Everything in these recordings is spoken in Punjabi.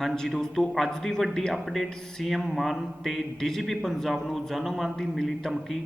ਹਾਂਜੀ ਦੋਸਤੋ, ਅੱਜ ਦੀ ਵੱਡੀ ਅਪਡੇਟ ਸੀਐਮ ਮਾਨ ਤੇ ਡੀਜੀਪੀ ਪੰਜਾਬ ਨੂੰ ਜਾਨੋ ਮਾਨ ਦੀ ਮਿਲੀ ਧਮਕੀ।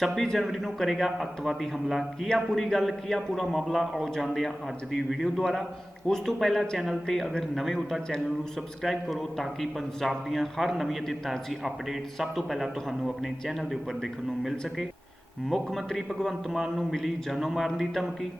26 ਜਨਵਰੀ ਨੂੰ ਕਰੇਗਾ ਅੱਤਵਾਦੀ ਹਮਲਾ। ਕੀ ਆ ਪੂਰੀ ਗੱਲ, ਕੀ ਆ ਪੂਰਾ ਮਾਮਲਾ? ਆਉ ਜਾਂਦੇ ਆ ਅੱਜ ਦੀ ਵੀਡੀਓ ਦੁਆਰਾ। ਉਸ ਤੋਂ ਪਹਿਲਾਂ ਚੈਨਲ ਤੇ ਅਗਰ ਨਵੇਂ ਹੋ ਤਾਂ ਚੈਨਲ ਨੂੰ ਸਬਸਕ੍ਰਾਈਬ ਕਰੋ ਤਾਂ ਕਿ ਪੰਜਾਬ ਦੀਆਂ ਹਰ ਨਵੀਂ ਅਤੇ ਤਾਜ਼ੀ ਅਪਡੇਟ ਸਭ ਤੋਂ ਪਹਿਲਾਂ ਤੁਹਾਨੂੰ ਆਪਣੇ ਚੈਨਲ ਦੇ ਉੱਪਰ ਦੇਖਣ ਨੂੰ ਮਿਲ ਸਕੇ। ਮੁੱਖ ਮੰਤਰੀ ਭਗਵੰਤ ਮਾਨ ਨੂੰ ਮਿਲੀ ਜਾਨੋ ਮਾਰਨ ਦੀ ਧਮਕੀ।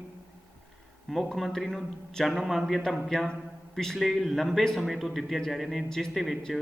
ਮੁੱਖ ਮੰਤਰੀ ਨੂੰ ਜਾਨੋ ਮਾਰਨ ਦੀਆਂ ਧਮਕੀਆਂ। ਪਿਛਲੇ ਲੰਬੇ ਸਮੇਂ ਤੋਂ ਦਿੱਤੀਆਂ ਜਾ ਰਹੀਆਂ ਨੇ, ਜਿਸ ਦੇ ਵਿੱਚ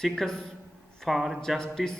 ਸਿੱਖ ਫਾਰ ਜਸਟਿਸ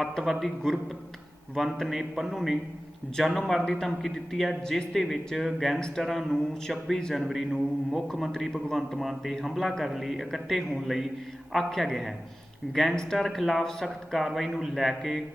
ਅੱਤਵਾਦੀ ਗੁਰਪਤਵੰਤ ਨੇ ਪੰਨੂ ਨੇ ਜਾਨੋਂ ਮਾਰਨ ਦੀ ਧਮਕੀ ਦਿੱਤੀ ਹੈ, ਜਿਸ ਦੇ ਵਿੱਚ ਗੈਂਗਸਟਰਾਂ ਨੂੰ 26 ਜਨਵਰੀ ਨੂੰ ਮੁੱਖ ਮੰਤਰੀ ਭਗਵੰਤ ਮਾਨ ਤੇ ਹਮਲਾ ਕਰਨ ਲਈ ਇਕੱਠੇ ਹੋਣ ਲਈ ਆਖਿਆ ਗਿਆ ਹੈ। ਗੈਂਗਸਟਰ ਖਿਲਾਫ ਸਖਤ ਕਾਰਵਾਈ ਨੂੰ ਲੈ ਕੇ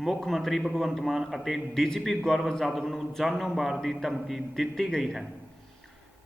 ਮੁੱਖ ਮੰਤਰੀ ਭਗਵੰਤ ਮਾਨ ਅਤੇ ਡੀਜੀਪੀ ਗੌਰਵ ਜਾਦਵ ਨੂੰ ਜਾਨੋਂ ਮਾਰ ਦੀ ਧਮਕੀ ਦਿੱਤੀ ਗਈ ਹੈ।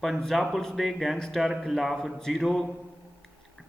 ਪੰਜਾਬ ਪੁਲਿਸ ਦੇ ਗੈਂਗਸਟਰ ਖਿਲਾਫ ਜ਼ੀਰੋ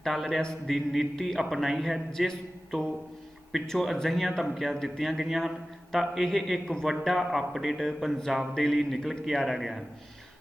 ਟਾਲਰੈਂਸ ਦੀ ਨੀਤੀ ਅਪਣਾਈ ਹੈ, ਜਿਸ ਤੋਂ ਪਿੱਛੋਂ ਅਜਿਹੀਆਂ ਧਮਕੀਆਂ ਦਿੱਤੀਆਂ ਗਈਆਂ ਹਨ, ਤਾਂ ਇਹ ਇੱਕ ਵੱਡਾ ਅਪਡੇਟ ਪੰਜਾਬ ਦੇ ਲਈ ਨਿਕਲ ਕੇ ਆ ਰਿਹਾ ਹੈ।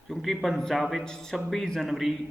ਕਿਉਂਕਿ ਪੰਜਾਬ ਵਿੱਚ 26 ਜਨਵਰੀ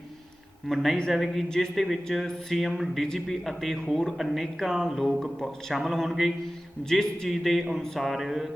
ਮਨਾਈ ਜਾਵੇਗੀ, ਜਿਸ ਦੇ ਵਿੱਚ ਸੀਐਮ, ਡੀਜੀਪੀ ਅਤੇ ਹੋਰ ਅਨੇਕਾਂ ਲੋਕ ਪ- ਸ਼ਾਮਲ ਹੋਣਗੇ। ਜਿਸ ਚੀਜ਼ ਦੇ ਅਨੁਸਾਰ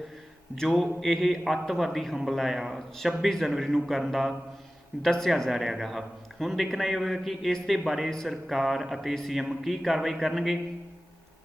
ਜੋ ਇਹ ਅੱਤਵਾਦੀ ਹਮਲਾ ਆ 26 ਜਨਵਰੀ ਨੂੰ ਕਰਨ ਦਾ ਦੱਸਿਆ ਜਾ ਰਿਹਾ ਹੈਗਾ। ਹੁਣ ਦੇਖਣਾ ਇਹ ਹੋਵੇਗਾ ਕਿ ਇਸ ਦੇ ਬਾਰੇ ਸਰਕਾਰ ਅਤੇ ਸੀਐਮ ਕੀ ਕਾਰਵਾਈ ਕਰਨਗੇ।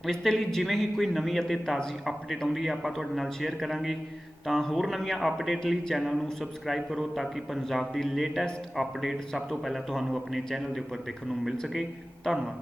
ਇਸ ਦੇ ਲਈ ਜਿਵੇਂ ਹੀ ਕੋਈ ਨਵੀਂ ਅਤੇ ਤਾਜ਼ੀ ਅਪਡੇਟ ਆਉਂਦੀ ਹੈ, ਆਪਾਂ ਤੁਹਾਡੇ ਨਾਲ ਸ਼ੇਅਰ ਕਰਾਂਗੇ। ਤਾਂ ਹੋਰ ਨਵੀਆਂ ਅਪਡੇਟ ਲਈ ਚੈਨਲ ਨੂੰ ਸਬਸਕ੍ਰਾਈਬ ਕਰੋ ਤਾਂ ਕਿ ਪੰਜਾਬ ਦੀ ਲੇਟੈਸਟ ਅਪਡੇਟ ਸਭ ਤੋਂ ਪਹਿਲਾਂ ਤੁਹਾਨੂੰ ਆਪਣੇ ਚੈਨਲ ਦੇ ਉੱਪਰ ਦੇਖਣ ਨੂੰ ਮਿਲ ਸਕੇ। ਧੰਨਵਾਦ।